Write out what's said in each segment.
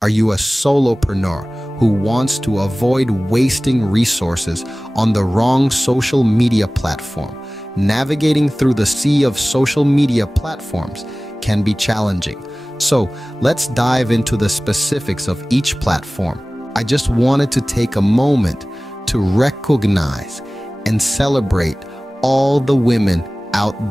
Are you a solopreneur who wants to avoid wasting resources on the wrong social media platform? Navigating through the sea of social media platforms can be challenging. So let's dive into the specifics of each platform. I just wanted to take a moment to recognize and celebrate all the women out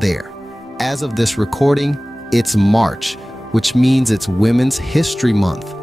there. As of this recording, it's March, which means it's Women's History Month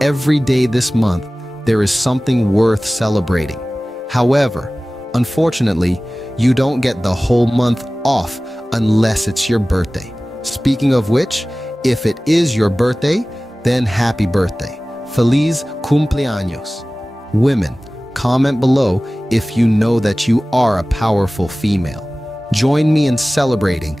every day this month, there is something worth celebrating. However, unfortunately, you don't get the whole month off unless it's your birthday. Speaking of which, if it is your birthday, then happy birthday. Feliz cumpleaños. Women, comment below if you know that you are a powerful female. Join me in celebrating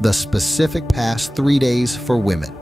the specific past three days for women.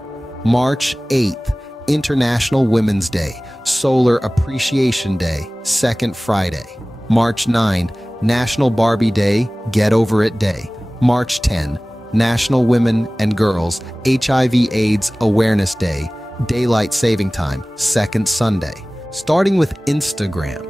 March 8th, International Women's Day, Solar Appreciation Day, second Friday. March 9, National Barbie Day, Get Over It Day. March 10, National Women and Girls HIV AIDS Awareness Day, Daylight Saving Time, second Sunday. Starting with Instagram,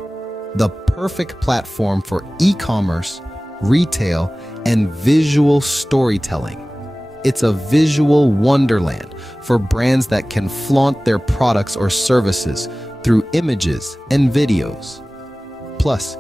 the perfect platform for e-commerce, retail, and visual storytelling. It's a visual wonderland for brands that can flaunt their products or services through images and videos. Plus,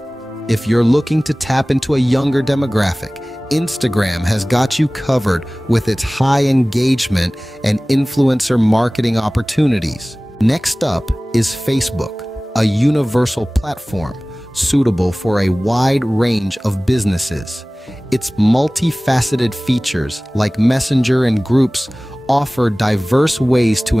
if you're looking to tap into a younger demographic, Instagram has got you covered with its high engagement and influencer marketing opportunities. Next up is Facebook, a universal platform suitable for a wide range of businesses. Its multifaceted features, like Messenger and groups, offer diverse ways to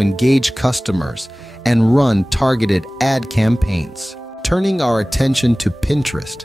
engage customers and run targeted ad campaigns. Turning our attention to Pinterest,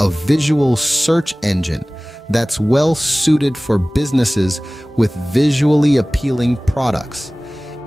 a visual search engine that's well suited for businesses with visually appealing products.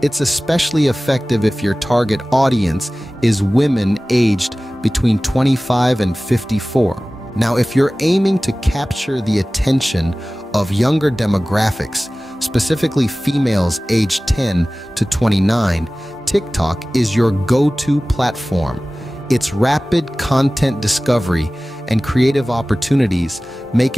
It's especially effective if your target audience is women aged between 25 and 54. Now, if you're aiming to capture the attention of younger demographics, specifically females aged 10 to 29, TikTok is your go-to platform. Its rapid content discovery and creative opportunities make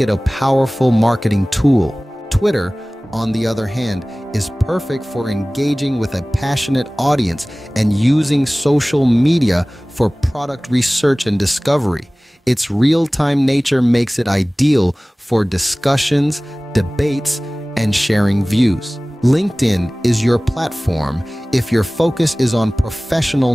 it a powerful marketing tool. Twitter, on the other hand, is perfect for engaging with a passionate audience and using social media for product research and discovery. Its real-time nature makes it ideal for discussions, debates, and sharing views. LinkedIn is your platform if your focus is on professional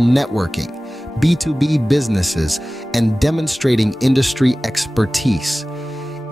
networking, B2B businesses, and demonstrating industry expertise.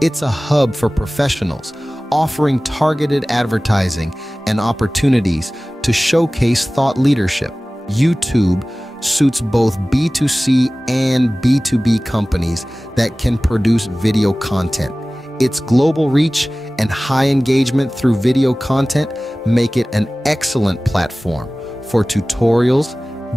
It's a hub for professionals, offering targeted advertising and opportunities to showcase thought leadership. YouTube suits both B2C and B2B companies that can produce video content. Its global reach and high engagement through video content make it an excellent platform for tutorials,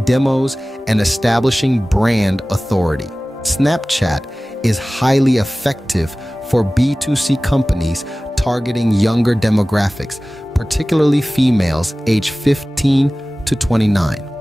demos, and establishing brand authority. Snapchat is highly effective for B2C companies targeting younger demographics, particularly females aged 15 to 29.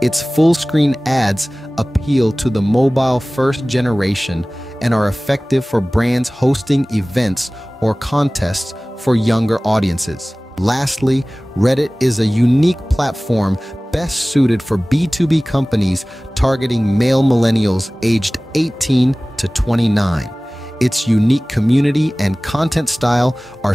Its full screen ads appeal to the mobile first generation and are effective for brands hosting events or contests for younger audiences. Lastly, Reddit is a unique platform best suited for B2B companies targeting male millennials aged 18 to 29. Its unique community and content style are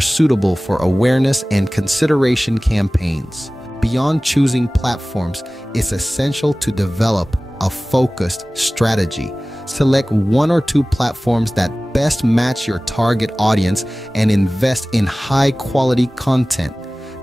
suitable for awareness and consideration campaigns. Beyond choosing platforms, it's essential to develop a focused strategy. Select one or two platforms that best match your target audience and invest in high quality content.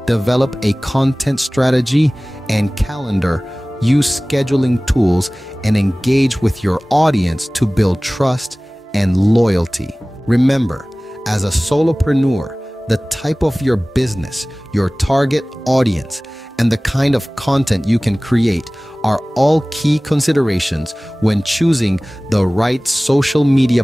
Develop a content strategy and calendar. Use scheduling tools and engage with your audience to build trust and loyalty. Remember, as a solopreneur, the type of your business, your target audience, and the kind of content you can create are all key considerations when choosing the right social media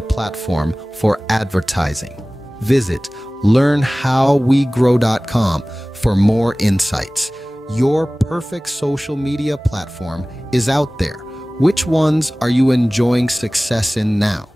platform for advertising. Visit learnhowwegrow.com for more insights. Your perfect social media platform is out there. Which ones are you enjoying success in now?